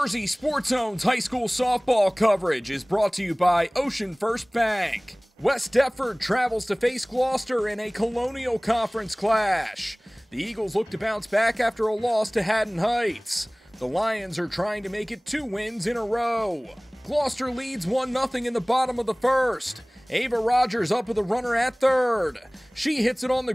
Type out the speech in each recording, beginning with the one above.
Jersey Sports Zone's high school softball coverage is brought to you by Ocean First Bank. West Deptford travels to face Gloucester in a Colonial Conference clash. The Eagles look to bounce back after a loss to Haddon Heights. The Lions are trying to make it two wins in a row. Gloucester leads 1 0 in the bottom of the first. Ava Rogers up with a runner at third. She hits it on the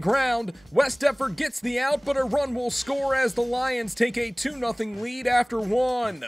ground. West Deptford gets the out, but a run will score as the Lions take a 2 0 lead after one.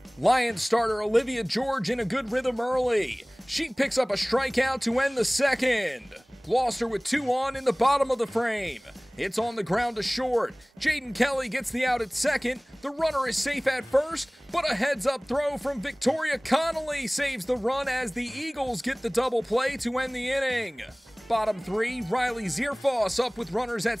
Lions starter Olivia George in a good rhythm early. She picks up a strikeout to end the second. Gloucester with two on in the bottom of the frame. It's on the ground to short. Jaden Kelly gets the out at second. The runner is safe at first, but a heads up throw from Victoria Connolly saves the run as the Eagles get the double play to end the inning. Bottom three, Rylie Zearfoss up with runners at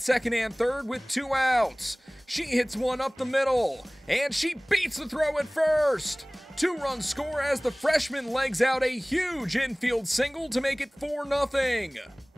second and third with two outs. She hits one up the middle, and she beats the throw at first. Two run score as the freshman legs out a huge infield single to make it 4 0.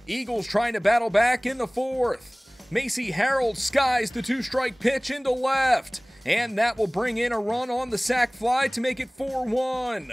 Eagles trying to battle back in the fourth. Macy Harold skies the two strike pitch into left, and that will bring in a run on the sac fly to make it 4 1.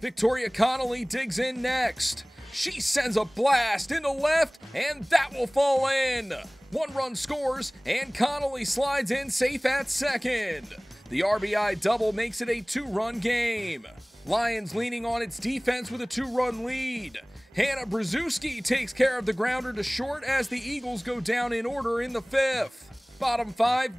Victoria Connolly digs in next. She sends a blast into left, and that will fall in. One run scores, and Connolly slides in safe at second. The RBI double makes it a two run game. Lions leaning on its defense with a two run lead. Hannah Brzezinski takes care of the grounder to short as the Eagles go down in order in the fifth. Bottom five,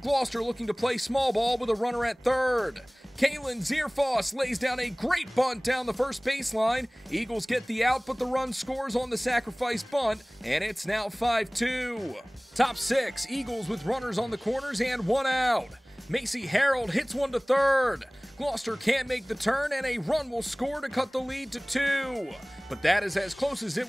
Gloucester looking to play small ball with a runner at third. Kaylin Zearfoss lays down a great bunt down the first baseline. Eagles get the out, but the run scores on the sacrifice bunt, and it's now 5 2. Top six, Eagles with runners on the corners and one out. Macy Harold hits one to third. Gloucester can't make the turn, and a run will score to cut the lead to two. But that is as close as it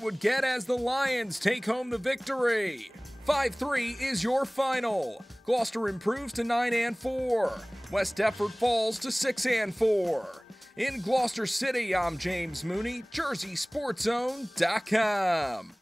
would get as the Lions take home the victory. 5 3 is your final. Gloucester improves to 9 and 4. West Deptford falls to 6 and 4. In Gloucester City, I'm James Mooney, JerseySportsZone.com.